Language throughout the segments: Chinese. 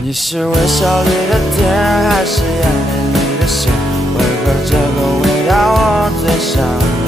你是微笑里的甜，还是眼泪里的咸？为何这个味道我最想念？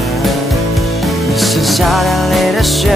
你是夏天里的雪，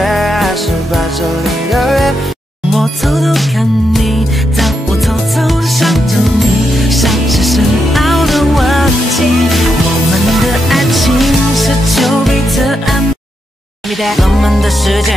浪漫的世界，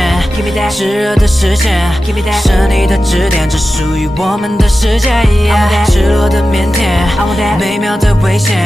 炽热的视线，是你的指点，只属于我们的世界。赤裸的腼腆，美妙的危险，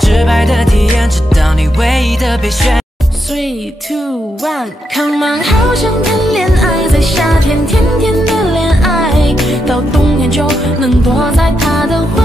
直白的体验，直到你唯一的备选。Three, two, one, come on！好想谈恋爱，在夏天甜甜的恋爱，到冬天就能躲在他的怀。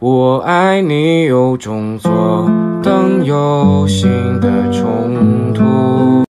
我爱你，有种左等右心的冲突。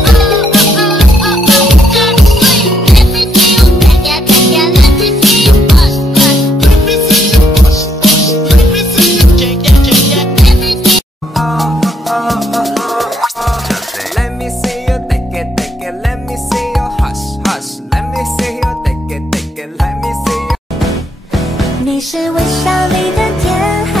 你是微笑里的甜，